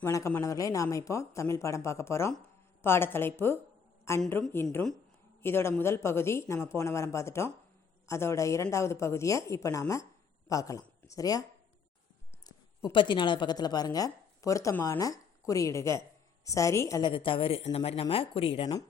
வணக்கம் மாணவர்களே நாம் இப்போ தமிழ் பாடம் பார்க்க போகிறோம் பாடத்தலைப்பு அன்றும் இன்றும். இதோட முதல் பகுதி நம்ம போன வாரம் பார்த்துட்டோம். அதோட இரண்டாவது பகுதியை இப்போ நாம் பார்க்கலாம். சரியா? முப்பத்தி நாலாவது பக்கத்தில் பாருங்கள் பொருத்தமான குறியிடுக. சரி அல்லது தவறு அந்த மாதிரி நம்ம குறியிடணும்.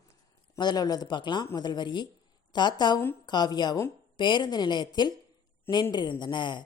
முதல்ல உள்ளது பார்க்கலாம். முதல் வரி. தாத்தாவும் காவியாவும் பேருந்து நிலையத்தில் நின்றிருந்தனர்.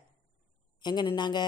எங்கே நின்னாங்க?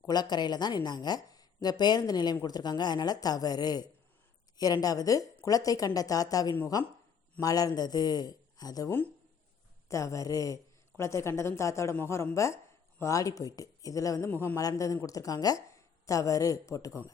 குளக்கரையில் தான் நின்னாங்க. இங்கே பேருந்து நிலையம் கொடுத்துருக்காங்க. அதனால் தவறு. இரண்டாவது குளத்தை கண்ட தாத்தாவின் முகம் மலர்ந்தது. அதுவும் தவறு. குளத்தை கண்டதும் தாத்தாவோட முகம் ரொம்ப வாடி போயிட்டு இதில் வந்து முகம் மலர்ந்ததுன்னு கொடுத்துருக்காங்க. தவறு. போட்டுக்கோங்க.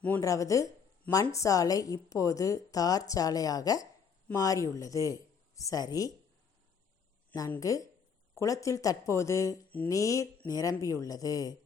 மூன்றாவது மண் சாலை இப்போது தார் சாலையாக மாறியுள்ளது. சரி. நான்கு. குளத்தில் தற்போது நீர் நிரம்பியுள்ளது.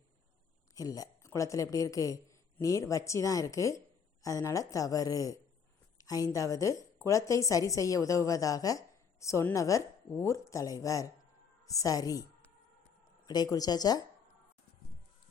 இல்லை. குளத்தில் எப்படி இருக்குது நீர் வச்சி தான் இருக்குது அதனால் தவறு. ஐந்தாவது குளத்தை சரி செய்ய உதவுவதாக சொன்னவர் ஊர் தலைவர். சரி. விடை குறிச்சாச்சா?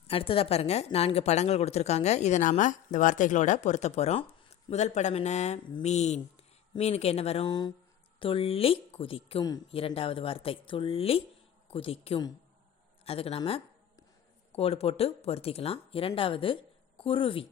அடுத்ததாக பாருங்கள் நான்கு படங்கள் கொடுத்துருக்காங்க. இதை நாம் இந்த வார்த்தைகளோட பொருத்த போகிறோம் முதல் படம் என்ன? மீன். மீனுக்கு என்ன வரும்? துள்ளி குதிக்கும். இரண்டாவது வார்த்தை துள்ளி குதிக்கும். அதுக்கு நாம் கோடு போட்டு பொருத்திக்கலாம். இரண்டாவது குருவி.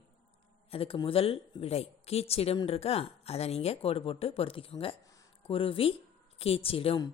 அதுக்கு முதல் விடை. கீச்சிடும் இருக்கா? அதை நீங்கள் கோடு போட்டு பொருத்திக்கோங்க. குருவி கீச்சிடும்.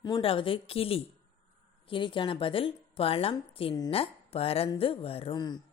மூன்றாவது கிளி. கிளிக்கான பதில் பழம் தின்ன பறந்து வரும்.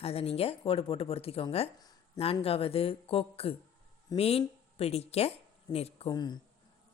அதை நீங்கள் கோடு போட்டு பொருத்திக்கோங்க. நான்காவது கொக்கு. மீன் பிடிக்க நிற்கும்.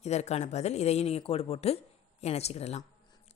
இதற்கான பதில் இதையும் நீங்கள் கோடு போட்டு இணைச்சிக்கிடலாம்.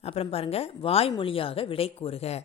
அப்புறம் பாருங்கள் வாய்மொழியாக விடை கூறுக.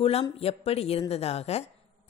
குளம் எப்படி இருந்ததாக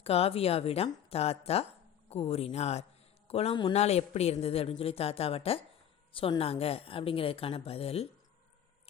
காவியாவிடம் தாத்தா கூறினார். குளம் முன்னால் எப்படி இருந்தது அப்படின்னு சொல்லி தாத்தாவட்ட சொன்னாங்க அப்படிங்கிறதுக்கான பதில்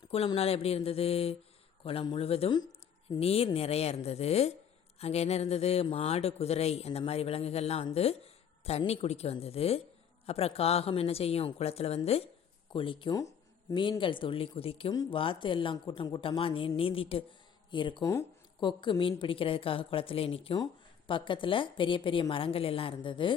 குளம் முன்னால் எப்படி இருந்தது? குளம் முழுவதும் நீர் நிறைய இருந்தது. அங்கே என்ன இருந்தது? மாடு குதிரை அந்த மாதிரி விலங்குகள்லாம் வந்து தண்ணி குடிக்க வந்தது. அப்புறம் காகம் என்ன செய்யும்? குளத்தில் வந்து குளிக்கும் மீன்கள் துள்ளி குதிக்கும் வாத்து எல்லாம் கூட்டம் கூட்டமாக நீ நீந்திட்டு இருக்கும். கொக்கு மீன் பிடிக்கிறதுக்காக குளத்துலே நிற்கும் பக்கத்தில் பெரிய பெரிய மரங்கள் எல்லாம் இருந்தது.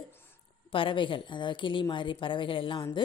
பறவைகள் அதாவது கிளி மாதிரி பறவைகள் எல்லாம் வந்து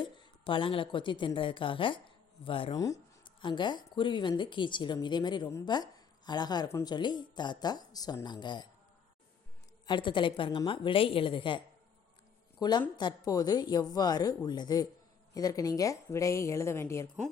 பழங்களை கொத்தி தின்றதுக்காக வரும். அங்கே குருவி வந்து கீச்சிடும். இதே மாதிரி ரொம்ப அழகாக இருக்கும்னு சொல்லி தாத்தா சொன்னாங்க. அடுத்த தலைப்பாருங்கம்மா விடை எழுதுக. குளம் தற்போது எவ்வாறு உள்ளது? இதற்கு நீங்கள் விடையை எழுத வேண்டியிருக்கும்.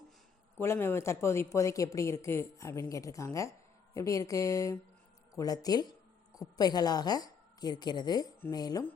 குளம் தற்போது இப்போதைக்கு எப்படி இருக்குது அப்படின்னு கேட்டிருக்காங்க. எப்படி இருக்கு? குளத்தில் குப்பைகளாக இருக்கிறது. மேலும்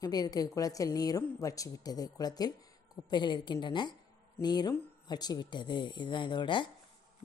எப்படி இருக்குது குளத்தில் நீரும் வற்றிவிட்டது குளத்தில் குப்பைகள் இருக்கின்றன. நீரும் வற்றிவிட்டது இதுதான் இதோட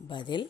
பதில்.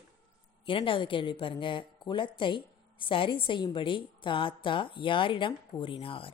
இரண்டாவது கேள்வி பாருங்க. குளத்தை சரி செய்யும்படி தாத்தா யாரிடம் கூறினார்?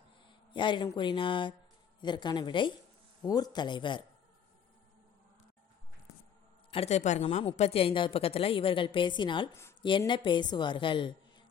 யாரிடம் கூறினார்? இதற்கான விடை ஊர் தலைவர். அடுத்தது பாருங்கம்மா முப்பத்தி ஐந்தாவது பக்கத்தில் இவர்கள் பேசினால் என்ன பேசுவார்கள்?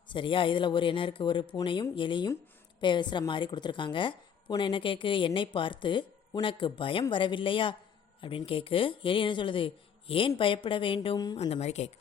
சரியா? இதில் ஒரு இனருக்கு ஒரு பூனையும் எலியும் பேசுகிற மாதிரி கொடுத்துருக்காங்க. பூனை என்ன கேட்கு என்னை பார்த்து உனக்கு பயம் வரவில்லையா? அப்படின்னு கேட்கு எலி என்ன சொல்லுது? ஏன் பயப்பட வேண்டும்? அந்த மாதிரி கேட்கு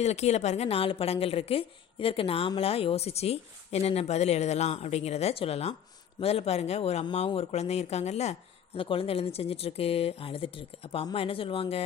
இதில் கீழே பாருங்கள் நாலு படங்கள் இருக்குது இதற்கு நாமளாக யோசித்து என்னென்ன பதில் எழுதலாம் அப்படிங்கிறத சொல்லலாம். முதல்ல பாருங்கள் ஒரு அம்மாவும் ஒரு குழந்தையும் இருக்காங்கல்ல? அந்த குழந்தை எழுந்து செஞ்சிட்ருக்கு அழுதுட்டுருக்கு அப்போ அம்மா என்ன சொல்லுவாங்க?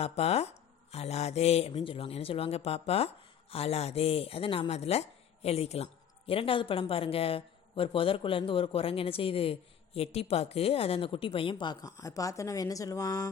பாப்பா அழாதே அப்படின்னு சொல்லுவாங்க. என்ன சொல்லுவாங்க பாப்பா? அழாதே. அதை நாம் அதில் எழுதிக்கலாம். இரண்டாவது படம் பாருங்கள் ஒரு புதற்குள்ளேருந்து ஒரு குரங்கு என்ன செய்யுது? எட்டி பார்க்கு அதை அந்த குட்டி பையன் பார்க்கான். அது பார்த்தோன்னா என்ன சொல்லுவான்?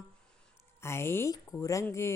ஐ குரங்கு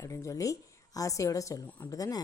அப்படின்னு சொல்லி ஆசையோடு சொல்லுவோம் அப்படி தானே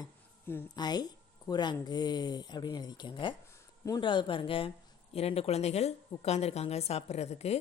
ஐ குரங்கு அப்படின்னு எழுதிக்கோங்க. மூன்றாவது பாருங்கள் இரண்டு குழந்தைகள் உட்காந்துருக்காங்க சாப்பிட்றதுக்கு.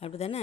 அப்படி தானே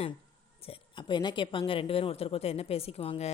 சரி அப்போ என்ன கேட்பாங்க? ரெண்டு பேரும் ஒருத்தருக்கு ஒருத்தர் என்ன பேசிக்குவாங்க?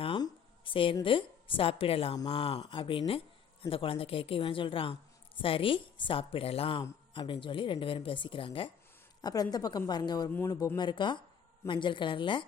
நாம் சேர்ந்து சாப்பிடலாமா? அப்படின்னு அந்த குழந்தை கேட்க இவன் சொல்கிறான் சரி சாப்பிடலாம். அப்படின்னு சொல்லி ரெண்டு பேரும் பேசிக்கிறாங்க. அப்புறம் இந்த பக்கம் பாருங்கள் ஒரு மூணு பொம்மை இருக்கா? மஞ்சள் கலரில்.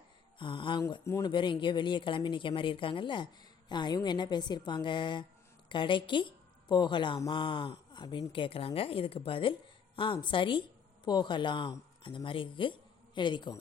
அவங்க மூணு பேரும் எங்கேயோ வெளியே கிளம்பி நிற்க மாதிரி இருக்காங்கல்ல? இவங்க என்ன பேசியிருப்பாங்க? கடைக்கு போகலாமா? அப்படின்னு கேட்குறாங்க இதுக்கு பதில் ஆ சரி போகலாம். அந்த மாதிரி இருக்குது எழுதிக்கோங்க.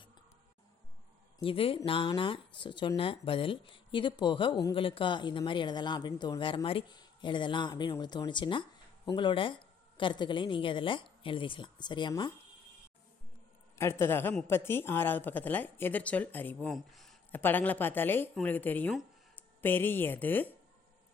இது நானாக சொ- சொன்ன பதில். இது போக உங்களுக்கா இந்த மாதிரி எழுதலாம் அப்படின்னு தோணும் வேறு மாதிரி எழுதலாம் அப்படின்னு உங்களுக்கு தோணுச்சுன்னா உங்களோட கருத்துக்களை நீங்கள் அதில் எழுதிக்கலாம். சரியாம்மா? அடுத்ததாக முப்பத்தி ஆறாவது பக்கத்தில் எதிர்ச்சொல் அறிவோம். இந்த படங்களை பார்த்தாலே உங்களுக்கு தெரியும். பெரியது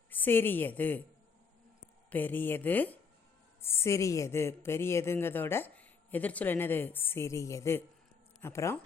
சிறியது. பெரியது சிறியது. பெரியதுங்கிறதோட எதிர்ச்சொல் என்னது? சிறியது. அப்புறம்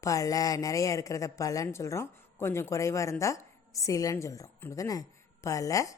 பல நிறையா இருக்கிறத பலன்னு சொல்கிறோம் கொஞ்சம் குறைவாக இருந்தால் சிலன்னு சொல்கிறோம் அப்படிதானே? பல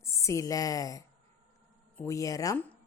சில. உயரம்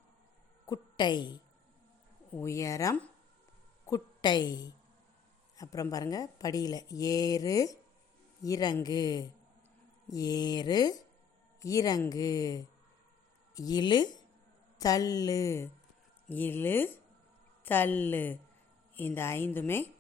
குட்டை. உயரம் குட்டை. அப்புறம் பாருங்கள் படியில். ஏறு இறங்கு. ஏறு இறங்கு. இழு தள்ளு. இழு தள்ளு. இந்த ஐந்துமே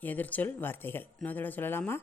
எதிர்ச்சொல் வார்த்தைகள். இன்னொரு சொல்லலாமா?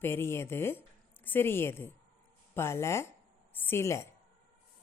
பெரியது சிறியது. பல சில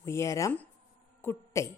உயரம் குட்டை.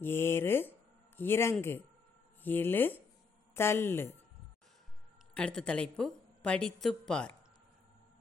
ஏறு இறங்கு. இழு தள்ளு. அடுத்த தலைப்பு படித்துப்பார்.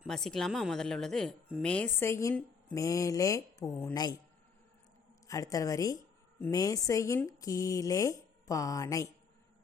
வசிக்கலாமா? முதல்ல உள்ளது மேசையின் மேலே பூனை. அடுத்த வரி மேசையின் கீழே பானை.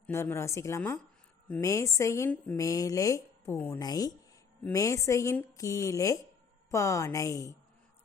இன்னொரு முறை வாசிக்கலாமா? மேசையின் மேலே பூனை மேசையின் கீழே பானை.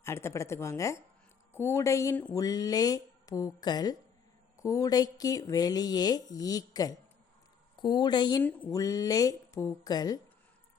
அடுத்த படத்துக்கு வாங்க. கூடையின் உள்ளே பூக்கள் கூடைக்கு வெளியே ஈக்கள். கூடையின் உள்ளே பூக்கள்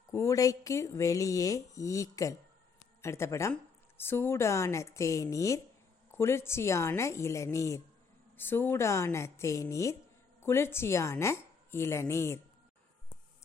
கூடைக்கு வெளியே ஈக்கள். அடுத்த படம். சூடான தேநீர் குளிர்ச்சியான இளநீர். சூடான தேநீர் குளிர்ச்சியான இளநீர்.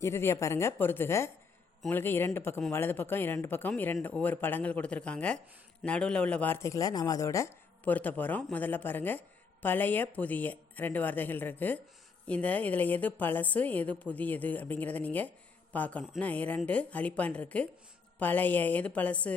இறுதியாக பாருங்கள் பொறுத்துக. உங்களுக்கு இரண்டு பக்கமும் வலது பக்கம் இரண்டு பக்கம் இரண்டு ஒவ்வொரு படங்கள் கொடுத்துருக்காங்க. நடுவில் உள்ள வார்த்தைகளை நாம் அதோட பொருத்த போகிறோம் முதல்ல பாருங்கள் பழைய புதிய. ரெண்டு வார்த்தைகள் இருக்குது இந்த இதில் எது பழசு எது புதியது அப்படிங்கிறத நீங்கள் பார்க்கணும். நான் இரண்டு அழிப்பான் இருக்குது பழைய எது பழசு?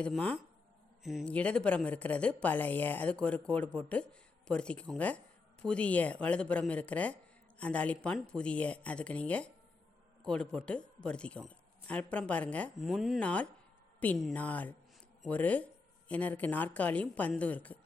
எதுமா? இடதுபுறம் இருக்கிறது பழைய. அதுக்கு ஒரு கோடு போட்டு பொருத்திக்கோங்க. புதிய வலதுபுறம் இருக்கிற அந்த அழிப்பான் புதிய. அதுக்கு நீங்கள் கோடு போட்டு பொருத்திக்கோங்க. அப்புறம் பாருங்கள் முன்னால் பின்னால். ஒரு என்ன இருக்குது நாற்காலியும் பந்தும் இருக்குது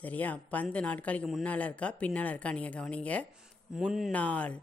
சரியா? பந்து நாற்காலிக்கு முன்னால் இருக்கா? பின்னால் இருக்கா? நீங்கள் கவனிங்க. முன்னால்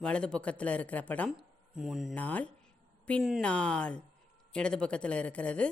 வலது பக்கத்தில் இருக்கிற படம் முன்னால் பின்னால். இடது பக்கத்தில் இருக்கிறது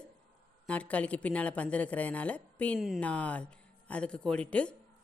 நாற்காலிக்கு பின்னால் பந்து இருக்கிறதுனால பின்னால். அதுக்கு கோடிட்டு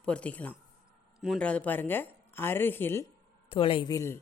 பொருத்திக்கலாம். மூன்றாவது பாருங்க. அருகில் தொலைவில்.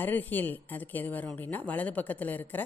அருகில் அதுக்கு எது வரும் அப்படின்னா வலது பக்கத்தில் இருக்கிற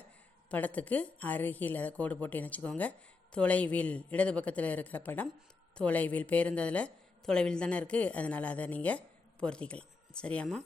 படத்துக்கு அருகில் அதை கோடு போட்டு இணைச்சிக்கோங்க. தொலைவில் இடது பக்கத்தில் இருக்கிற படம் தொலைவில். பேருந்து அதில் தொலைவில் தானே இருக்குது அதனால் அதை நீங்கள் பொருத்திக்கலாம். சரியாம்மா?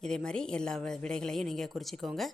இதே மாதிரி எல்லா விடைகளையும் நீங்கள் குறிச்சிக்கோங்க.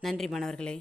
நன்றி மாணவர்களே.